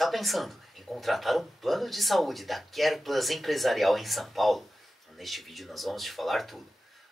Está pensando em contratar um plano de saúde da Care Plus Empresarial em São Paulo? Neste vídeo nós vamos te falar tudo.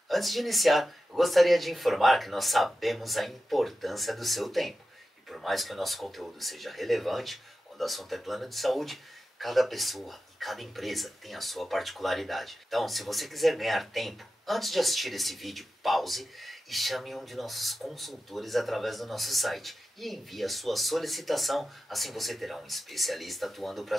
Antes de iniciar, eu gostaria de informar que nós sabemos a importância do seu tempo. E por mais que o nosso conteúdo seja relevante, quando o assunto é plano de saúde, cada pessoa e cada empresa tem a sua particularidade. Então, se você quiser ganhar tempo, antes de assistir esse vídeo, pause e chame um de nossos consultores através do nosso site e envie a sua solicitação. Assim você terá um especialista atuando para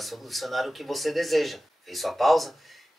solucionar o que você deseja. Fez sua pausa?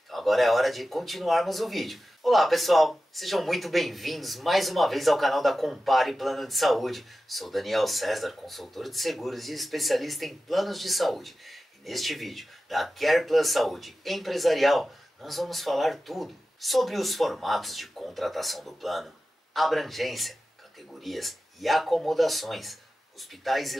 Então agora é hora de continuarmos o vídeo. Olá pessoal, sejam muito bem-vindos mais uma vez ao canal da Compare Plano de Saúde. Sou Daniel César, consultor de seguros e especialista em planos de saúde. E neste vídeo da Care Plus Saúde Empresarial, nós vamos falar tudo sobre os formatos de contratação do plano, abrangência, categorias e acomodações, hospitais e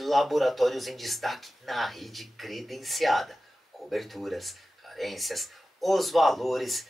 laboratórios em destaque na rede credenciada, coberturas, carências, os valores,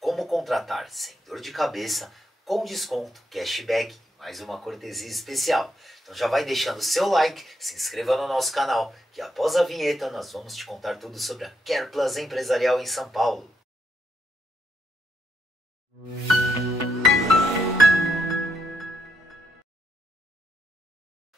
como contratar sem dor de cabeça, com desconto, cashback e mais uma cortesia especial. Então já vai deixando seu like, se inscreva no nosso canal, que após a vinheta nós vamos te contar tudo sobre a Care Plus Empresarial em São Paulo.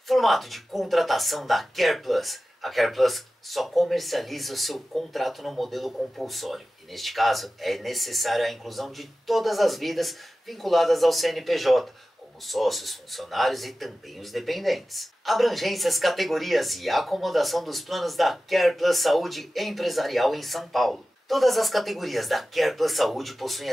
Formato de contratação da Care Plus. A Care Plus só comercializa o seu contrato no modelo compulsório. E neste caso, é necessária a inclusão de todas as vidas vinculadas ao CNPJ, como sócios, funcionários e também os dependentes. Abrangências, categorias e acomodação dos planos da Care Plus Saúde Empresarial em São Paulo. Todas as categorias da Care Plus Saúde possuem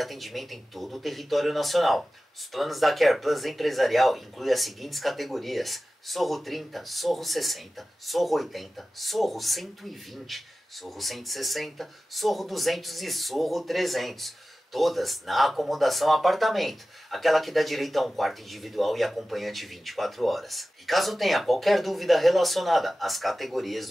atendimento em todo o território nacional. Os planos da Care Plus Empresarial incluem as seguintes categorias: Sorro 30, Sorro 60, Sorro 80, Sorro 120, Sorro 160, Sorro 200 e Sorro 300. Todas na acomodação apartamento, aquela que dá direito a um quarto individual e acompanhante 24 horas. E caso tenha qualquer dúvida relacionada às categorias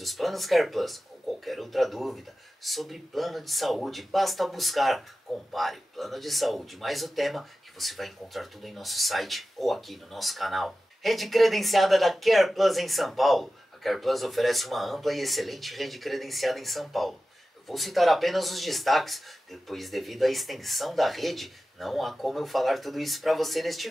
dos planos Care Plus ou qualquer outra dúvida, sobre plano de saúde. Basta buscar, compare plano de saúde mais o tema que você vai encontrar tudo em nosso site ou aqui no nosso canal. Rede credenciada da Care Plus em São Paulo. A Care Plus oferece uma ampla e excelente rede credenciada em São Paulo. Eu vou citar apenas os destaques, depois devido à extensão da rede, não há como eu falar tudo isso para você neste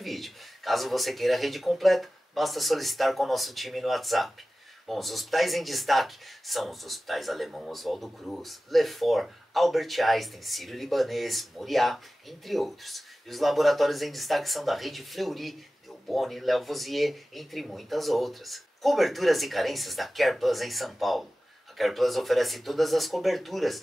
vídeo. Caso você queira a rede completa, basta solicitar com o nosso time no WhatsApp. Bom, os hospitais em destaque são os hospitais alemão Oswaldo Cruz, Lefort, Albert Einstein, Sírio-Libanês, Moriá, entre outros. E os laboratórios em destaque são da rede Fleury, Delboni, Lavoisier, entre muitas outras. Coberturas e carências da Care Plus em São Paulo. A Care Plus oferece todas as coberturas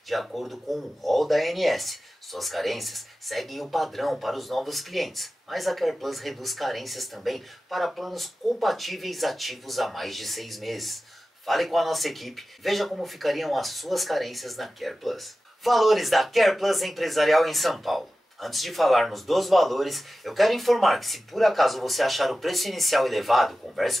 de acordo com o rol da ANS. Suas carências seguem o padrão para os novos clientes, mas a Care Plus reduz carências também para planos compatíveis ativos há mais de seis meses. Fale com a nossa equipe veja como ficariam as suas carências na Care Plus. Valores da Care Plus Empresarial em São Paulo. Antes de falarmos dos valores, eu quero informar que se por acaso você achar o preço inicial elevado, converse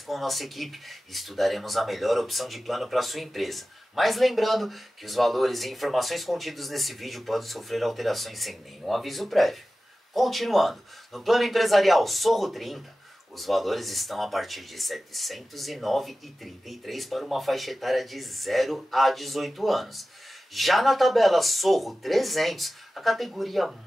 com a nossa equipe e estudaremos a melhor opção de plano para sua empresa. Mas lembrando que os valores e informações contidos nesse vídeo podem sofrer alterações sem nenhum aviso prévio. Continuando, no plano empresarial Sorro 30, os valores estão a partir de R$ 709,33 para uma faixa etária de 0 a 18 anos. Já na tabela Sorro 300, a categoria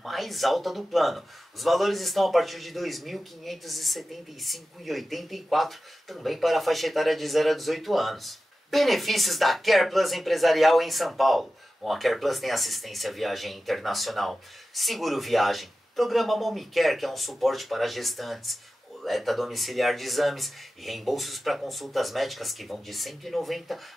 mais alta do plano, os valores estão a partir de R$ 2.575,84, também para a faixa etária de 0 a 18 anos. Benefícios da Care Plus Empresarial em São Paulo. Bom, a Care Plus tem assistência à viagem internacional, seguro viagem, programa Momicare, que é um suporte para gestantes, coleta domiciliar de exames e reembolsos para consultas médicas que vão de 190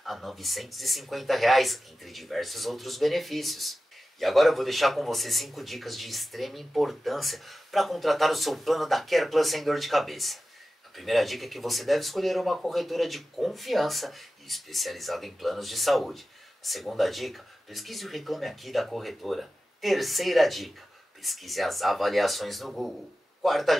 a 950 reais, entre diversos outros benefícios. E agora eu vou deixar com você cinco dicas de extrema importância para contratar o seu plano da Care Plus sem dor de cabeça. A primeira dica é que você deve escolher uma corretora de confiança e especializada em planos de saúde. A segunda dica, pesquise o reclame aqui da corretora. Terceira dica, pesquise as avaliações no Google. Quarta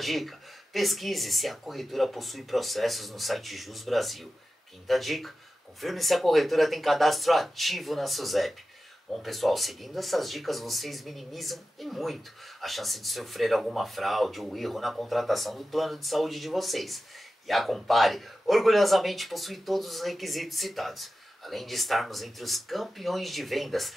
dica, pesquise se a corretora possui processos no site Jus Brasil. Quinta dica, confirme se a corretora tem cadastro ativo na SUSEP. Bom, pessoal, seguindo essas dicas, vocês minimizam e muito a chance de sofrer alguma fraude ou erro na contratação do plano de saúde de vocês. E a Compare orgulhosamente possui todos os requisitos citados. Além de estarmos entre os campeões de vendas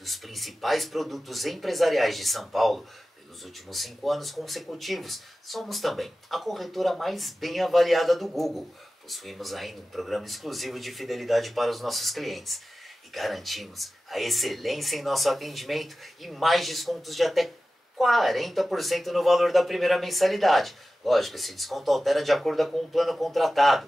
dos principais produtos empresariais de São Paulo pelos últimos cinco anos consecutivos, somos também a corretora mais bem avaliada do Google. Possuímos ainda um programa exclusivo de fidelidade para os nossos clientes e garantimos a excelência em nosso atendimento e mais descontos de até 40% no valor da primeira mensalidade. Lógico, esse desconto altera de acordo com o plano contratado.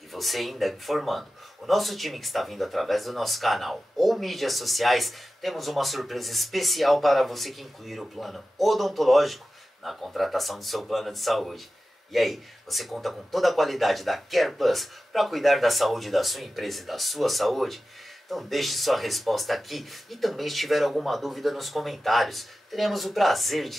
E você ainda informando, o nosso time que está vindo através do nosso canal ou mídias sociais, temos uma surpresa especial para você que incluir o plano odontológico na contratação do seu plano de saúde. E aí, você conta com toda a qualidade da Care Plus para cuidar da saúde da sua empresa e da sua saúde? Então deixe sua resposta aqui e também se tiver alguma dúvida nos comentários. Teremos o prazer de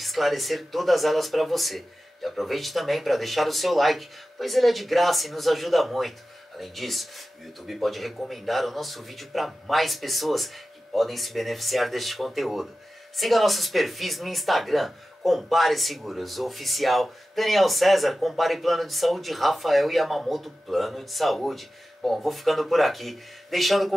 esclarecer todas elas para você. E aproveite também para deixar o seu like, pois ele é de graça e nos ajuda muito. Além disso, o YouTube pode recomendar o nosso vídeo para mais pessoas que podem se beneficiar deste conteúdo. Siga nossos perfis no Instagram, Compare Seguros Oficial, Daniel César, Compare Plano de Saúde, Rafael Yamamoto, Plano de Saúde. Bom, vou ficando por aqui, deixando com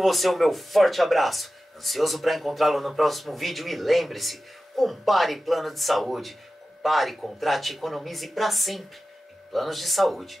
você o meu forte abraço. Ansioso para encontrá-lo no próximo vídeo e lembre-se, compare plano de saúde. Compare, contrate, economize para sempre em planos de saúde.